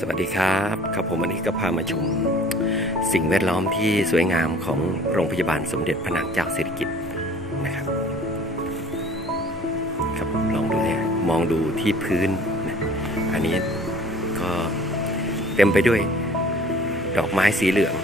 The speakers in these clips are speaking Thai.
สวัสดีครับครับผมวันนี้ก็พามาชมสิ่งแวดล้อมที่สวยงามของโรงพยาบาลสมเด็จพระนางเจ้าสิริกิติ์นะครับ ครับลองดูเนี่ยมองดูที่พื้นนะอันนี้ก็เต็มไปด้วยดอกไม้สีเหลือง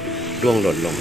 ร่วงหล่นลง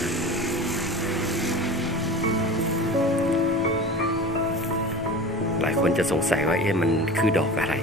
หลายคนจะสงสัยว่าเอ๊ะมันคือดอกอะไร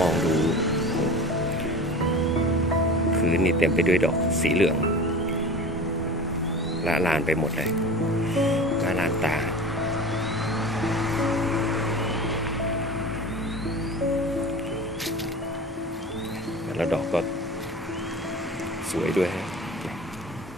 มองดูพื้นนี่เต็มไปด้วยดอกสีเหลืองละลานไปหมดเลยละลานตา แล้วดอกก็สวยด้วยฮะ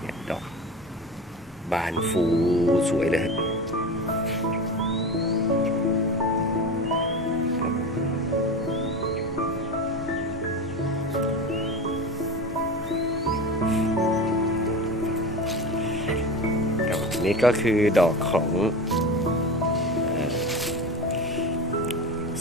เนี่ยดอกบานฟูสวยเลย นี่ก็คือดอกของ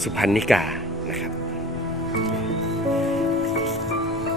สุพรรณิกานะครับ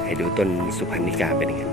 ให้ดูต้นสุพรรณิกาเป็นยังไง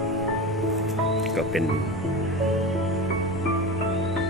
ก็เป็น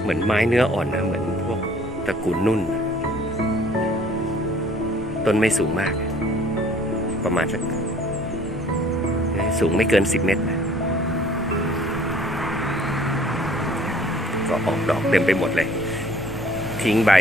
เหมือนไม้เนื้ออ่อนนะเหมือนพวกตระกูลนุ่น ต้นไม่สูงมาก ประมาณสักสูงไม่เกิน 10 เมตรนะ ก็ออกดอกเต็มไปหมดเลย ทิ้งใบ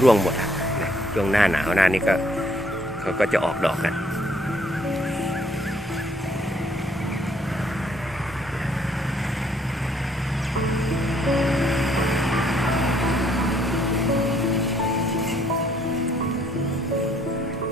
ร่วงหมดอะนะช่วงหน้าหนาวหน้านี้ก็เขาก็จะออกดอกกัน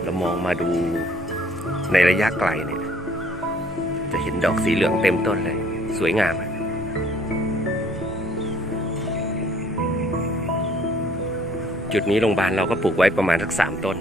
เรามองมาดูในระยะไกลเนี่ย จะเห็นดอกสีเหลืองเต็มต้นเลย สวยงาม จุดนี้โรงพยาบาลเราก็ปลูกไว้ประมาณสักสามต้น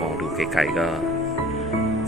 มองดูไกลๆก็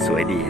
สวยดี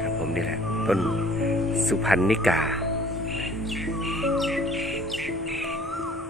ครับผมนี่แหละต้น สุพรรณิกา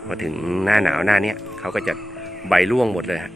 พอถึงหน้าหนาวหน้าเนี้ยเขาก็จะใบร่วงหมดเลยฮะ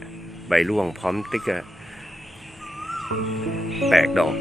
ใบร่วงพร้อมที่จะแตกดอก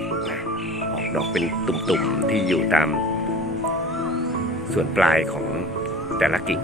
ออกดอกเป็นตุ่มๆที่อยู่ตามส่วนปลายของแต่ละกิ่ง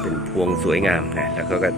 เป็นพวงสวยงามนะแล้วก็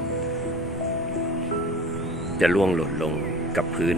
จะล่วงหล่นลงกับพื้น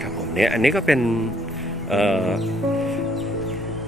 ครับผมเนี่ยอันนี้ก็เป็น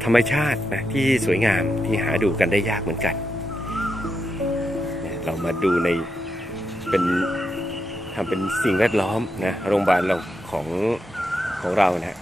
ธรรมชาตินะที่สวยงามที่หาดูกันได้ยากเหมือนกัน เรามาดูในเป็นทำเป็นสิ่งแวดล้อมนะโรงพยาบาลเราของของเรานะฮะ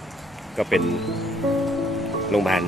ก็เป็นโรงพยาบาล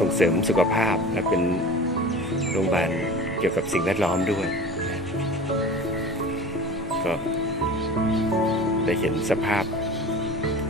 ส่งเสริมสุขภาพและเป็นโรงพยาบาลเกี่ยวกับสิ่งแวดล้อมด้วยนะก็ได้เห็นสภาพ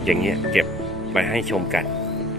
อย่างเงี้ยเก็บมาให้ชมกัน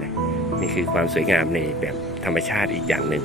นะนี่คือความสวยงามในแบบธรรมชาติอีกอย่างหนึ่ง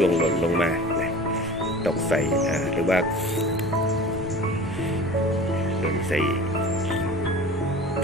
ล่วงหล่นลงมานะตกใส่หรือว่าหล่นใส่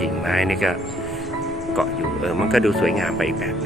กิ่งไม้นี่ก็เกาะอยู่เออมันก็ดูสวยงามไปอีกแบบ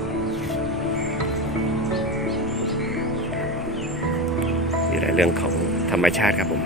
นี่แหละเรื่องของธรรมชาติครับผม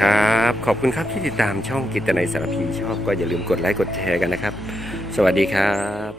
ครับ ขอบคุณครับที่ติดตามช่องกิตในยสารพีชอบก็อย่าลืมกดไลค์กดแชร์กันนะครับ สวัสดีครับ